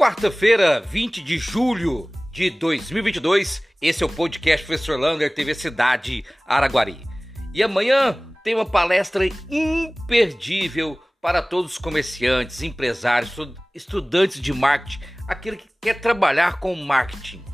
Quarta-feira, 20 de julho de 2022, esse é o podcast Professor Lander TV Cidade Araguari. E amanhã tem uma palestra imperdível para todos os comerciantes, empresários, estudantes de marketing, aquele que quer trabalhar com marketing.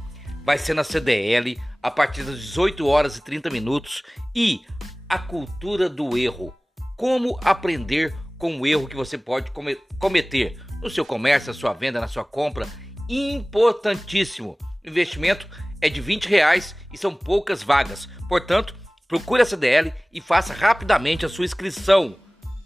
Vai ser na CDL a partir das 18 horas e 30 minutos e a cultura do erro. Como aprender com o erro que você pode cometer no seu comércio, na sua venda, na sua compra. Importantíssimo. O investimento é de 20 reais e são poucas vagas. Portanto, procure a CDL e faça rapidamente a sua inscrição.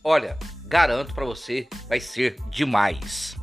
Olha, garanto para você, vai ser demais.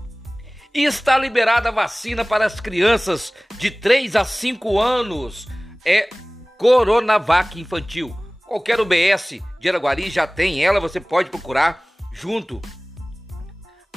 E está liberada a vacina para as crianças de 3 a 5 anos. É Coronavac infantil. Qualquer UBS de Araguari já tem ela, você pode procurar junto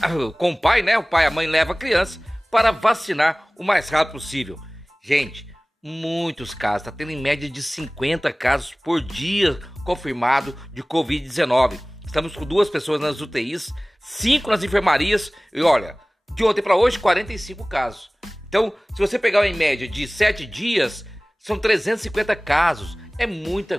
com o pai, né? O pai e a mãe leva a criança para vacinar o mais rápido possível. Gente, muitos casos, tá tendo em média de 50 casos por dia confirmado de Covid-19. Estamos com duas pessoas nas UTIs, cinco nas enfermarias e olha, de ontem para hoje 45 casos. Então, se você pegar em média de 7 dias, são 350 casos. É muita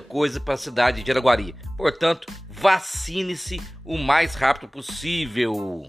coisa para a cidade de Araguari. Portanto, vacine-se o mais rápido possível.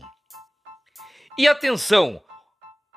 E atenção,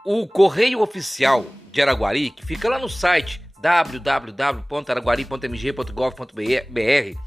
o correio oficial de Araguari, que fica lá no site www.araguari.mg.gov.br,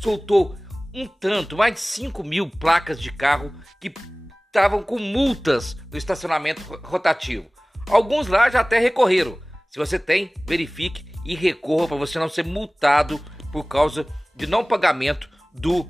soltou um tanto, mais de 5 mil placas de carro que estavam com multas no estacionamento rotativo. Alguns lá já até recorreram. Se você tem, verifique e recorra para você não ser multado por causa de não pagamento do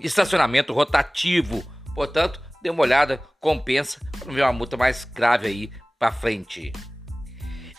estacionamento rotativo. Portanto, dê uma olhada, compensa, para não ver uma multa mais grave aí para frente.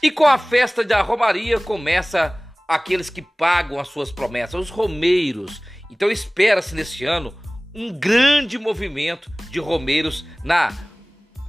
E com a festa da Romaria começa aqueles que pagam as suas promessas, os romeiros. Então espera-se neste ano um grande movimento de romeiros na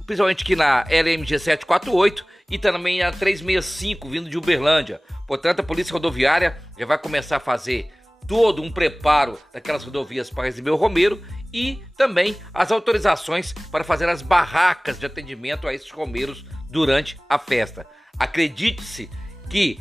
principalmente aqui na LMG 748 e também a 365 vindo de Uberlândia. Portanto, a Polícia Rodoviária já vai começar a fazer todo um preparo daquelas rodovias para receber o Romeiro e também as autorizações para fazer as barracas de atendimento a esses romeiros durante a festa. Acredite-se que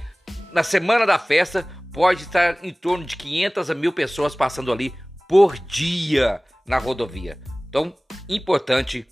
na semana da festa pode estar em torno de 500 a mil pessoas passando ali por dia na rodovia. Então, importante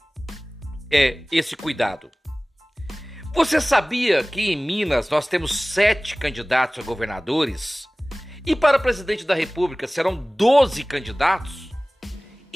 é esse cuidado. Você sabia que em Minas nós temos sete candidatos a governadores? E para presidente da República serão 12 candidatos?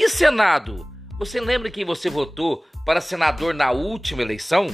E Senado? Você lembra quem você votou para senador na última eleição?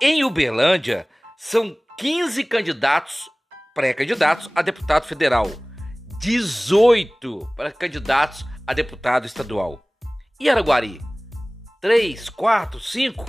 Em Uberlândia, são 15 candidatos, pré-candidatos a deputado federal, 18 para candidatos a deputado estadual. E Araguari? 3, 4, 5?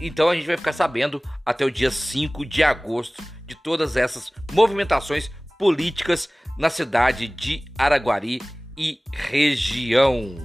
Então a gente vai ficar sabendo até o dia 5 de agosto de todas essas movimentações políticas na cidade de Araguari e região.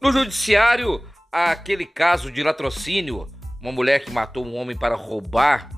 No judiciário, aquele caso de latrocínio, uma mulher que matou um homem para roubar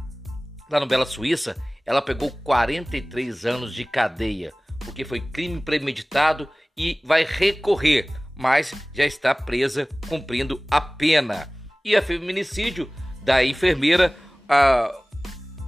lá no Bela Suíça, ela pegou 43 anos de cadeia, porque foi crime premeditado e vai recorrer, mas já está presa cumprindo a pena. E a feminicídio da enfermeira, a,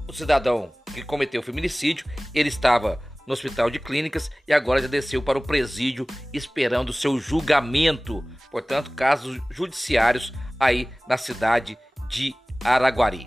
o cidadão que cometeu o feminicídio, ele estava no hospital de clínicas e agora já desceu para o presídio esperando seu julgamento. Portanto, casos judiciários aí na cidade de Araguari.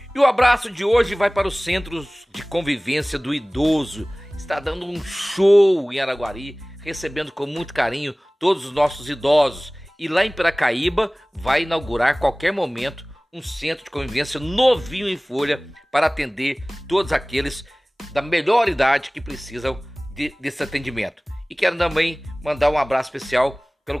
E o abraço de hoje vai para os Centros de Convivência do Idoso. Está dando um show em Araguari, recebendo com muito carinho todos os nossos idosos. E lá em Piracaíba vai inaugurar a qualquer momento um centro de convivência novinho em folha para atender todos aqueles da melhor idade que precisam de, desse atendimento. E quero também mandar um abraço especial pelo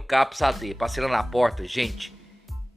CAPS AD, parceira na porta. Gente,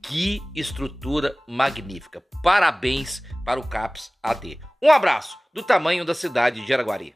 que estrutura magnífica. Parabéns para o CAPS AD. Um abraço do tamanho da cidade de Araguari.